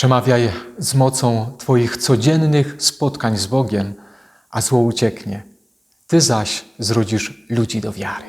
Przemawiaj z mocą Twoich codziennych spotkań z Bogiem, a zło ucieknie. Ty zaś zrodzisz ludzi do wiary.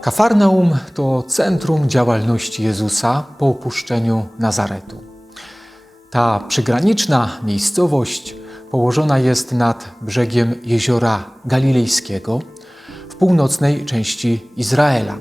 Kafarnaum to centrum działalności Jezusa po opuszczeniu Nazaretu. Ta przygraniczna miejscowość położona jest nad brzegiem jeziora Galilejskiego w północnej części Izraela.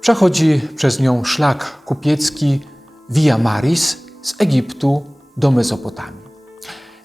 Przechodzi przez nią szlak kupiecki Via Maris z Egiptu do Mezopotamii.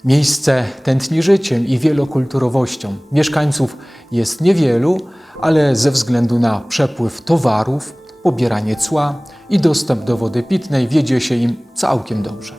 Miejsce tętni życiem i wielokulturowością. Mieszkańców jest niewielu, ale ze względu na przepływ towarów, pobieranie cła i dostęp do wody pitnej wiedzie się im całkiem dobrze.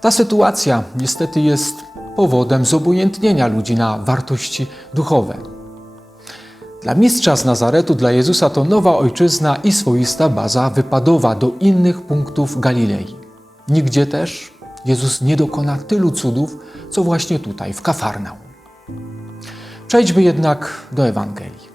Ta sytuacja niestety jest powodem zobojętnienia ludzi na wartości duchowe. Dla mistrza z Nazaretu, dla Jezusa to nowa ojczyzna i swoista baza wypadowa do innych punktów Galilei. Nigdzie też Jezus nie dokona tylu cudów, co właśnie tutaj, w Kafarnaum. Przejdźmy jednak do Ewangelii.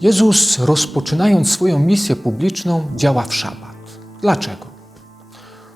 Jezus, rozpoczynając swoją misję publiczną, działa w szabat. Dlaczego?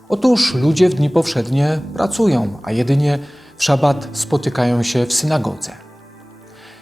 Otóż ludzie w dni powszednie pracują, a jedynie w szabat spotykają się w synagodze.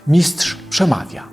Mistrz przemawia,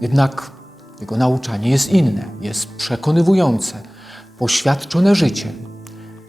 jednak jego nauczanie jest inne, jest przekonywujące, poświadczone życiem.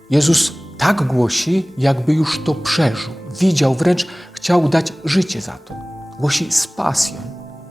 Jezus tak głosi, jakby już to przeżył, widział, wręcz chciał dać życie za to. Głosi z pasją,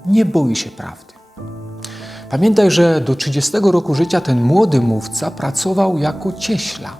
nie boi się prawdy. Pamiętaj, że do 30 roku życia ten młody mówca pracował jako cieśla,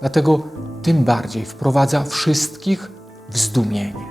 dlatego tym bardziej wprowadza wszystkich w zdumienie.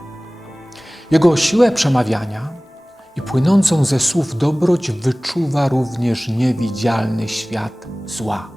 Jego siłę przemawiania i płynącą ze słów dobroć wyczuwa również niewidzialny świat zła,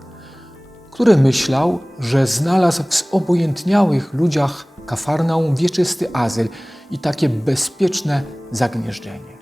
który myślał, że znalazł w zobojętniałych ludziach Kafarnaum wieczysty azyl i takie bezpieczne zagnieżdżenie.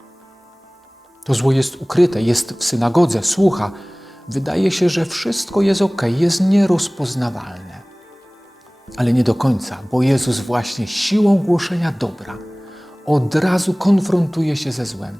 To zło jest ukryte, jest w synagodze, słucha. Wydaje się, że wszystko jest ok, jest nierozpoznawalne. Ale nie do końca, bo Jezus właśnie siłą głoszenia dobra od razu konfrontuje się ze złem.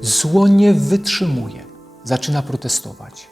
Zło nie wytrzymuje, zaczyna protestować.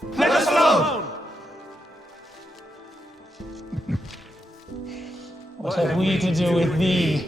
What have we to do with thee,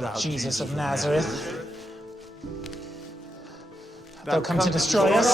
thou Jesus of Nazareth? Thou come to destroy us?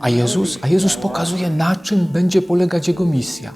A Jezus, a Jezus pokazuje, na czym będzie polegać Jego misja.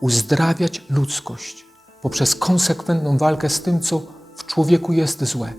Uzdrawiać ludzkość poprzez konsekwentną walkę z tym, co w człowieku jest złe.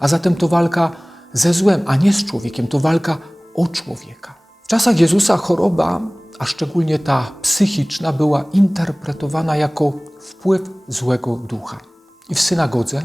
A zatem to walka ze złem, a nie z człowiekiem, to walka o człowieka. W czasach Jezusa choroba, a szczególnie ta psychiczna, była interpretowana jako wpływ złego ducha. I w synagodze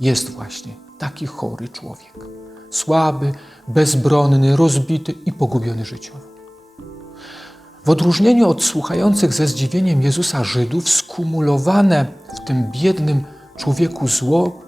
jest właśnie taki chory człowiek. Słaby, bezbronny, rozbity i pogubiony życiowo. W odróżnieniu od słuchających ze zdziwieniem Jezusa Żydów, skumulowane w tym biednym człowieku zło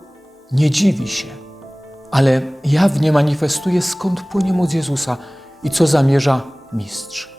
nie dziwi się, ale jawnie manifestuje, skąd płynie moc Jezusa i co zamierza mistrz.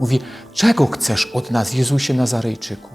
Mówi: Czego chcesz od nas, Jezusie Nazarejczyku?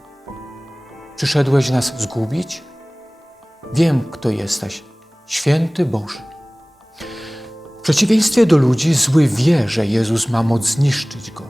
Przyszedłeś nas zgubić? Wiem, kto jesteś, święty Boży. W przeciwieństwie do ludzi, zły wie, że Jezus ma moc zniszczyć go.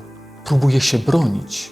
Próbuje się bronić,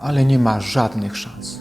ale nie ma żadnych szans.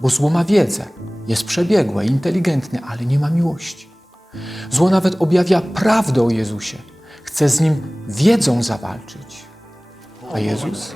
Bo zło ma wiedzę, jest przebiegłe, inteligentne, ale nie ma miłości. Zło nawet objawia prawdę o Jezusie. Chce z nim wiedzą zawalczyć. A Jezus?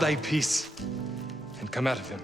Thy peace and come out of him.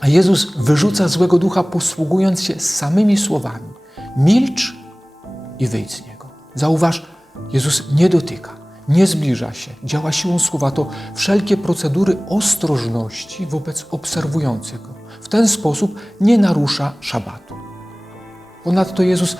A Jezus wyrzuca złego ducha, posługując się samymi słowami: milcz i wyjdź z niego. Zauważ, Jezus nie dotyka, nie zbliża się, działa siłą słowa. To wszelkie procedury ostrożności wobec obserwującego. W ten sposób nie narusza szabatu. Ponadto Jezus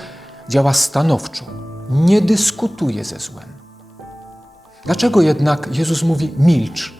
działa stanowczo, nie dyskutuje ze złem. Dlaczego jednak Jezus mówi milcz?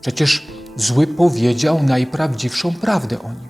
Przecież zły powiedział najprawdziwszą prawdę o nim.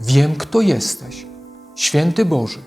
Wiem, kto jesteś, święty Boży.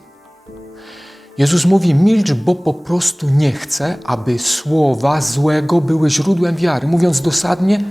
Jezus mówi milcz, bo po prostu nie chce, aby słowa złego były źródłem wiary. Mówiąc dosadnie,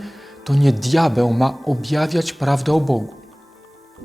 to nie diabeł ma objawiać prawdę o Bogu.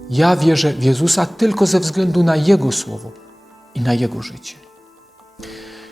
Ja wierzę w Jezusa tylko ze względu na Jego słowo i na Jego życie.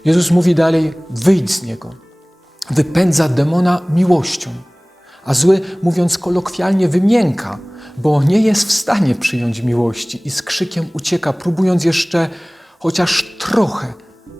Jezus mówi dalej: wyjdź z niego. Wypędza demona miłością, a zły, mówiąc kolokwialnie, wymięka, bo nie jest w stanie przyjąć miłości i z krzykiem ucieka, próbując jeszcze chociaż trochę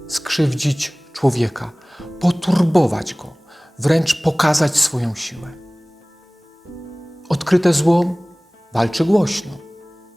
skrzywdzić człowieka, poturbować go, wręcz pokazać swoją siłę. Odkryte zło walczy głośno.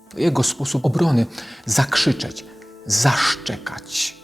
To jego sposób obrony zakrzyczeć, zaszczekać.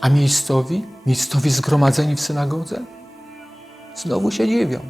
A miejscowi, miejscowi zgromadzeni w synagodze, znowu się dziwią.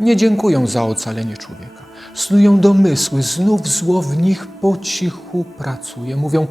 Nie dziękują za ocalenie człowieka. Snują domysły, znów zło w nich po cichu pracuje. Mówią,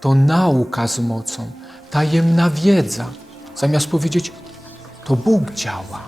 to nauka z mocą, tajemna wiedza. Zamiast powiedzieć, to Bóg działa.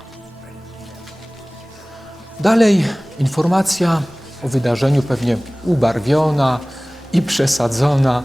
Dalej informacja o wydarzeniu pewnie ubarwiona i przesadzona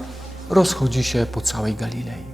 rozchodzi się po całej Galilei.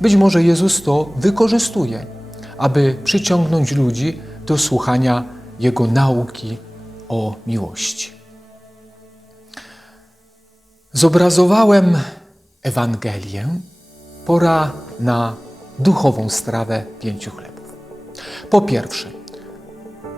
Być może Jezus to wykorzystuje, aby przyciągnąć ludzi do słuchania Jego nauki o miłości. Zobrazowałem Ewangelię. Pora na duchową strawę pięciu chlebów. Po pierwsze,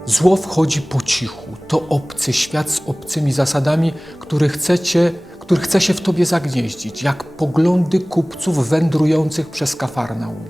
Zło wchodzi po cichu. To obcy świat z obcymi zasadami, który, chcecie, który chce się w tobie zagnieździć, jak poglądy kupców wędrujących przez Kafarnaum.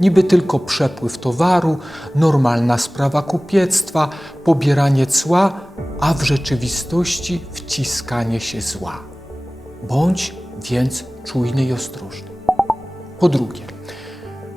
Niby tylko przepływ towaru, normalna sprawa kupiectwa, pobieranie cła, a w rzeczywistości wciskanie się zła. Bądź więc czujny i ostrożny. Po drugie,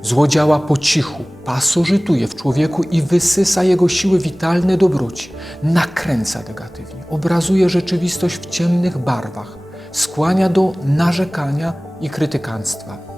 Zło działa po cichu, pasożytuje w człowieku i wysysa jego siły witalne dobroci, nakręca negatywnie, obrazuje rzeczywistość w ciemnych barwach, skłania do narzekania i krytykanstwa.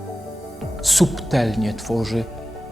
Subtelnie tworzy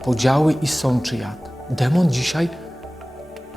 podziały i sączy jad. Demon dzisiaj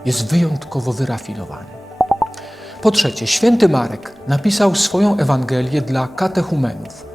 jest wyjątkowo wyrafinowany. Po trzecie, święty Marek napisał swoją Ewangelię dla katechumenów,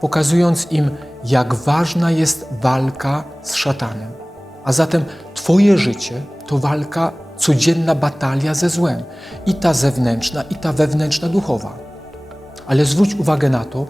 pokazując im, jak ważna jest walka z szatanem. A zatem Twoje życie to walka, codzienna batalia ze złem, i ta zewnętrzna, i ta wewnętrzna duchowa. Ale zwróć uwagę na to,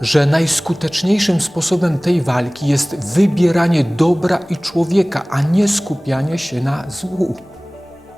że najskuteczniejszym sposobem tej walki jest wybieranie dobra i człowieka, a nie skupianie się na złu.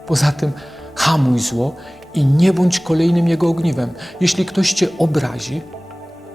Poza tym hamuj zło i nie bądź kolejnym jego ogniwem. Jeśli ktoś cię obrazi,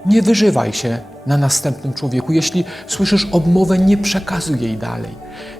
nie wyżywaj się na następnym człowieku. Jeśli słyszysz obmowę, nie przekazuj jej dalej.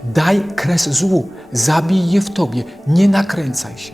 Daj kres złu, zabij je w tobie, nie nakręcaj się.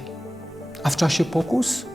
A w czasie pokus,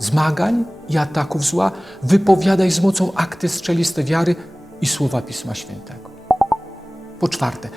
zmagań i ataków zła wypowiadaj z mocą akty strzeliste wiary i słowa Pisma Świętego. Po czwarte,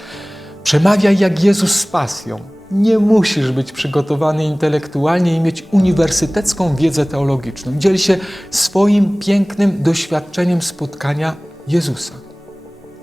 przemawiaj jak Jezus z pasją. Nie musisz być przygotowany intelektualnie i mieć uniwersytecką wiedzę teologiczną. Dziel się swoim pięknym doświadczeniem spotkania Jezusa.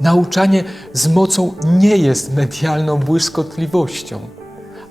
Nauczanie z mocą nie jest medialną błyskotliwością,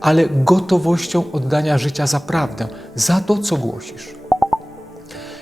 ale gotowością oddania życia za prawdę, za to, co głosisz.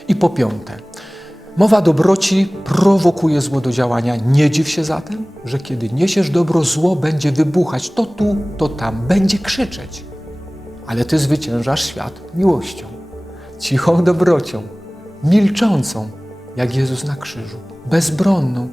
I po piąte, mowa dobroci prowokuje zło do działania. Nie dziw się zatem, że kiedy niesiesz dobro, zło będzie wybuchać to tu, to tam, będzie krzyczeć. Ale ty zwyciężasz świat miłością, cichą dobrocią, milczącą, jak Jezus na krzyżu, bezbronną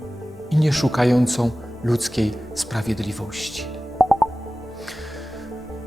i nie szukającą ludzkiej sprawiedliwości.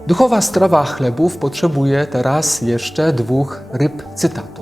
Duchowa strawa chlebów potrzebuje teraz jeszcze dwóch ryb cytatów.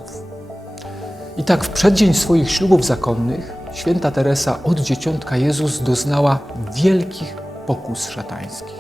I tak w przeddzień swoich ślubów zakonnych święta Teresa od dzieciątka Jezus doznała wielkich pokus szatańskich.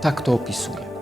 Tak to opisuje.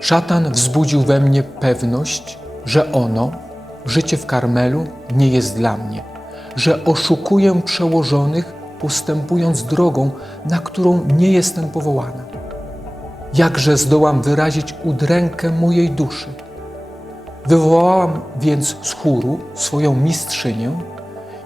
Szatan wzbudził we mnie pewność, że ono, życie w Karmelu, nie jest dla mnie, że oszukuję przełożonych, postępując drogą, na którą nie jestem powołana. Jakże zdołam wyrazić udrękę mojej duszy? Wywołałam więc z chóru swoją mistrzynię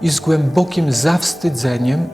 i z głębokim zawstydzeniem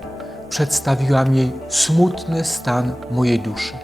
przedstawiłam jej smutny stan mojej duszy.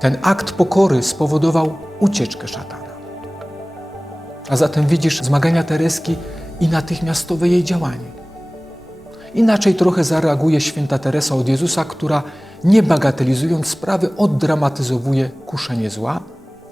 Ten akt pokory spowodował ucieczkę szatana. A zatem widzisz zmagania Tereski i natychmiastowe jej działanie. Inaczej trochę zareaguje święta Teresa od Jezusa, która nie bagatelizując sprawy oddramatyzowuje kuszenie zła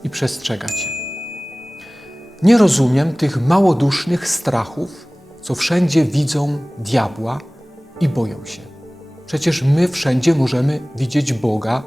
i przestrzega cię. Nie rozumiem tych małodusznych strachów, co wszędzie widzą diabła i boją się. Przecież my wszędzie możemy widzieć Boga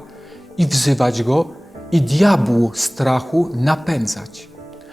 i wzywać Go i diabłu strachu napędzać.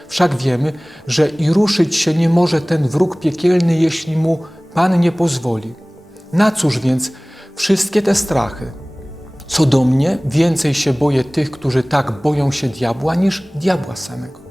Wszak wiemy, że i ruszyć się nie może ten wróg piekielny, jeśli mu Pan nie pozwoli. Na cóż więc wszystkie te strachy? Co do mnie, więcej się boję tych, którzy tak boją się diabła, niż diabła samego.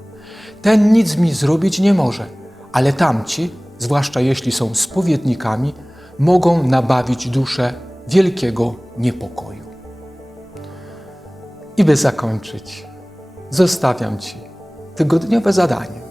Ten nic mi zrobić nie może, ale tamci, zwłaszcza jeśli są spowiednikami, mogą nabawić duszę wielkiego niepokoju. I by zakończyć, zostawiam Ci tygodniowe zadanie,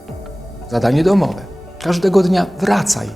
zadanie domowe. Każdego dnia wracaj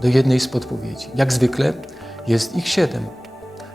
do jednej z podpowiedzi. Jak zwykle jest ich siedem.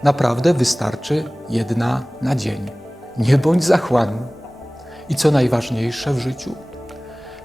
Naprawdę wystarczy jedna na dzień. Nie bądź zachłanny. I co najważniejsze w życiu,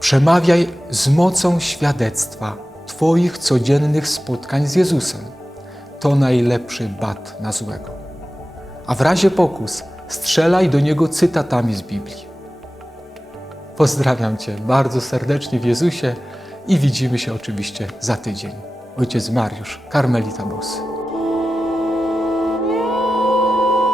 przemawiaj z mocą świadectwa Twoich codziennych spotkań z Jezusem. To najlepszy bat na złego. A w razie pokus strzelaj do niego cytatami z Biblii. Pozdrawiam Cię bardzo serdecznie w Jezusie i widzimy się oczywiście za tydzień. Ojciec Mariusz, Karmelita Bosy.